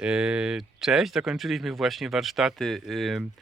E, Cześć, zakończyliśmy właśnie warsztaty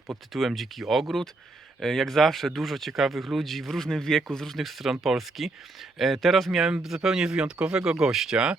e, pod tytułem Dziki Ogród. E, Jak zawsze dużo ciekawych ludzi w różnym wieku, z różnych stron Polski. Teraz miałem zupełnie wyjątkowego gościa.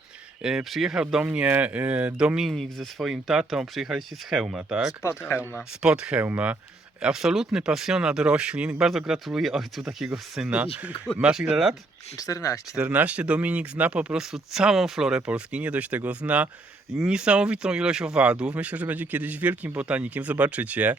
Przyjechał do mnie Dominik ze swoim tatą, przyjechaliście z Chełma, tak? Spod hełma. Spod Chełma. Absolutny pasjonat roślin. Bardzo gratuluję ojcu takiego syna. Masz ile lat? 14. 14. Dominik zna po prostu całą florę Polski, nie dość tego zna niesamowitą ilość owadów. Myślę, że będzie kiedyś wielkim botanikiem, zobaczycie.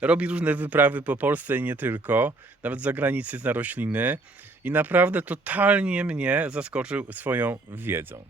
Robi różne wyprawy po Polsce i nie tylko, nawet za granicę zna rośliny i naprawdę totalnie mnie zaskoczył swoją wiedzą.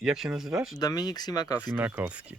Jak się nazywasz? Dominik Simakowski. Simakowski.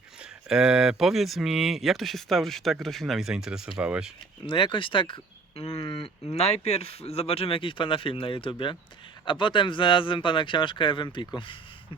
E, powiedz mi, jak to się stało, że się tak roślinami zainteresowałeś? No jakoś tak mm, najpierw zobaczymy jakiś pana film na YouTubie, a potem znalazłem pana książkę w Empiku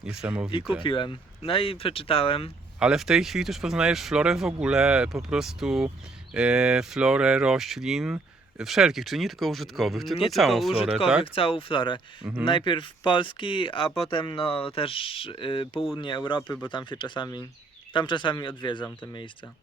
Niesamowite. i kupiłem. No i przeczytałem. Ale w tej chwili też poznajesz florę w ogóle, po prostu e, florę roślin wszelkich, czyli nie tylko użytkowych, tylko nie całą tylko florę, użytkowych, tak? całą florę. Mhm. Najpierw Polski, a potem no też y, południe Europy, bo tam się czasami, tam czasami odwiedzam te miejsca.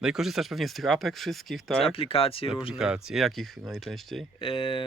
No i korzystasz pewnie z tych apek wszystkich, Z tak? aplikacji Z różnych. aplikacji. Jakich najczęściej?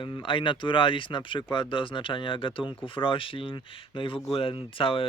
Ym, iNaturalis na przykład do oznaczania gatunków roślin, no i w ogóle całe,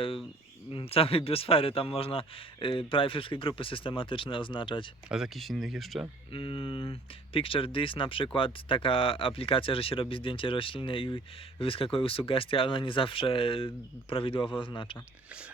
całej biosfery tam można y, prawie wszystkie grupy systematyczne oznaczać. A z jakichś innych jeszcze? Ym, Picture This na przykład, taka aplikacja, że się robi zdjęcie rośliny i wyskakują sugestie, ale ona nie zawsze prawidłowo oznacza.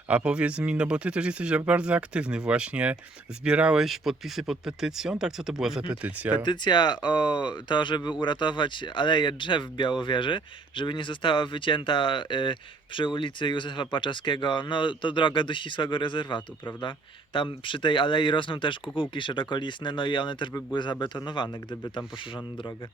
A powiedz mi, no bo ty też jesteś bardzo aktywny właśnie. Zbierałeś podpisy pod petycją, tak? Co to była za Mhm. petycja? Petycja o to, żeby uratować aleję drzew w Białowieży, żeby nie została wycięta y, przy ulicy Józefa Paczaskiego, no to droga do ścisłego rezerwatu, prawda? Tam przy tej alei rosną też kukułki szerokolistne, no i one też by były zabetonowane, gdyby tam poszerzono drogę.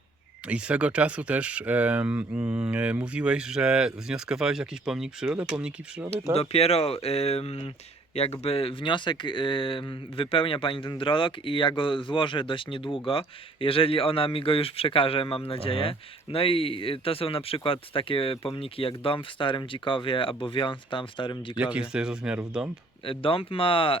I swego czasu też mm, mówiłeś, że wnioskowałeś jakiś pomnik przyrody, pomniki przyrody, tak? Dopiero ym, jakby wniosek ym, wypełnia pani dendrolog i ja go złożę dość niedługo, jeżeli ona mi go już przekaże, mam nadzieję. Aha. No i y, to są na przykład takie pomniki jak dom w Starym Dzikowie albo wiąz tam w Starym Dzikowie. Jakich jest rozmiarów dąb? Y, Dąb ma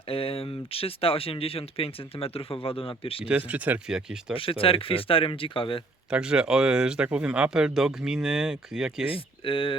ym, 385 cm obwodu na I pierśnicy. to jest przy cerkwi jakiejś, tak? Przy Starej, cerkwi w tak. Starym Dzikowie. Także, o, że tak powiem, apel do gminy k- jakiej? S-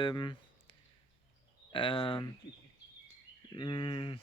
ym, em, mm,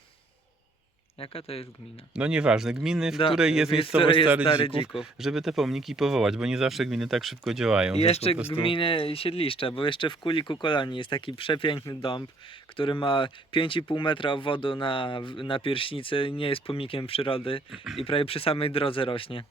jaka to jest gmina? No nieważne, gminy, w Do- której jest w miejscowość której jest Stary Dzików, żeby te pomniki powołać, bo nie zawsze gminy tak szybko działają. I więc jeszcze prostu... gminy siedliszcze, bo jeszcze w Kuliku Kolonii jest taki przepiękny dąb, który ma 5,5 metra obwodu na, na pierśnicy, nie jest pomnikiem przyrody i prawie przy samej drodze rośnie.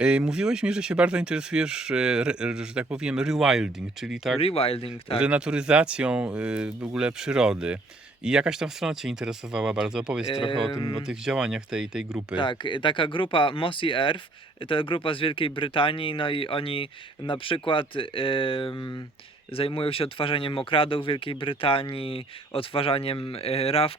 Y, Mówiłeś mi, że się bardzo interesujesz, y, re- że tak powiem, rewilding, czyli tak, Rewilding, tak. renaturyzacją y, w ogóle przyrody. I jakaś tam strona Cię interesowała bardzo. Opowiedz trochę o, tym, o tych działaniach tej, tej grupy. Tak, taka grupa Mossy Earth, to grupa z Wielkiej Brytanii, no i oni na przykład ym, zajmują się odtwarzaniem mokradów w Wielkiej Brytanii, odtwarzaniem y, raf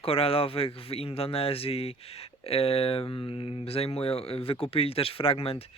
koralowych w Indonezji, zajmują, wykupili też fragment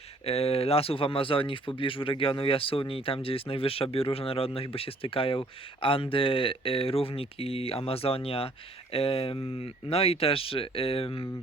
y, lasów Amazonii w pobliżu regionu Jasuni, tam gdzie jest najwyższa bioróżnorodność, bo się stykają Andy, y, Równik i Amazonia. No i też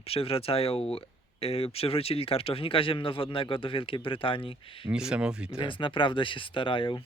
przywracają, y, przywrócili karczownika ziemnowodnego do Wielkiej Brytanii, Niesamowite. więc naprawdę się starają.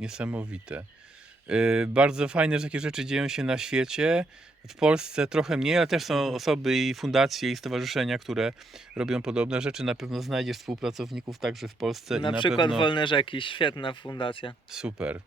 Niesamowite. Y, Bardzo fajne, że takie rzeczy dzieją się na świecie. W Polsce trochę mniej, ale też są osoby i fundacje i stowarzyszenia, które robią podobne rzeczy. Na pewno znajdziesz współpracowników także w Polsce. Na i na przykład pewno... Wolne Rzeki, świetna fundacja. Super.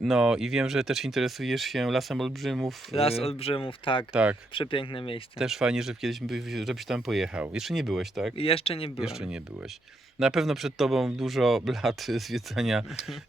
No i wiem, że też interesujesz się Lasem Olbrzymów. Las y, Olbrzymów, tak, Tak. przepiękne miejsce. Też fajnie, że kiedyś by- żebyś tam pojechał. Jeszcze nie byłeś, tak? Jeszcze nie byłem. Jeszcze nie byłeś. Na pewno przed tobą dużo lat zwiedzania,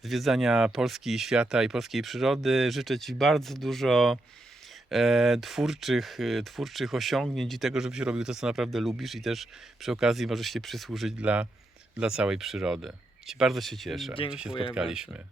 zwiedzania Polski świata i polskiej przyrody. Życzę ci bardzo dużo e, twórczych, e, twórczych osiągnięć i tego, żebyś robił to, co naprawdę lubisz i też przy okazji możesz się przysłużyć dla, dla całej przyrody. Ci bardzo się cieszę, że się Dziękuję spotkaliśmy.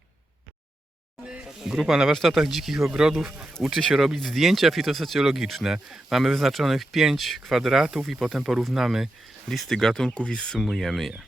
Grupa na warsztatach dzikich ogrodów uczy się robić zdjęcia fitosocjologiczne. Mamy wyznaczonych 5 kwadratów i potem porównamy listy gatunków i zsumujemy je.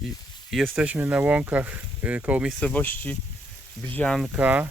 I jesteśmy na łąkach y, koło miejscowości Gzianka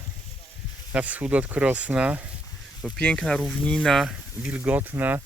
na wschód od Krosna. To piękna równina, wilgotna,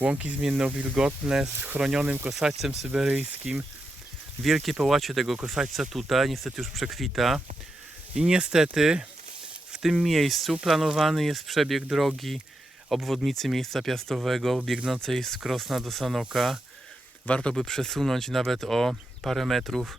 łąki zmienno-wilgotne z chronionym kosaćcem syberyjskim. Wielkie połacie tego kosaćca tutaj, niestety już przekwita. I niestety w tym miejscu planowany jest przebieg drogi obwodnicy miejsca piastowego, biegnącej z Krosna do Sanoka. Warto by przesunąć nawet o parę metrów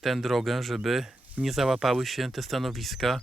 tę drogę, żeby nie załapały się te stanowiska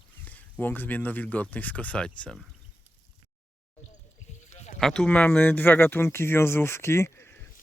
łąk zmienno-wilgotnych z kosaćcem. A tu mamy dwa gatunki wiązówki.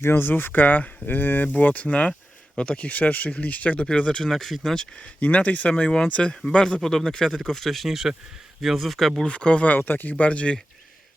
Wiązówka yy, błotna o takich szerszych liściach dopiero zaczyna kwitnąć i na tej samej łące bardzo podobne kwiaty, tylko wcześniejsze wiązówka bulwkowa o takich bardziej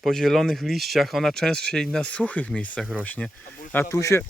pozielonych liściach. Ona częściej na suchych miejscach rośnie. A tu się-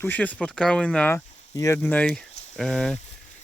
Tu się spotkały na jednej, e,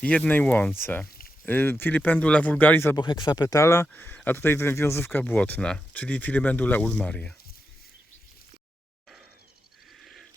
jednej łące. Y, Filipendula vulgaris albo hexapetala, a tutaj wiązówka błotna, czyli Filipendula ulmaria.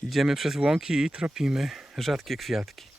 Idziemy przez łąki i tropimy rzadkie kwiatki.